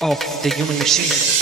of the human machine.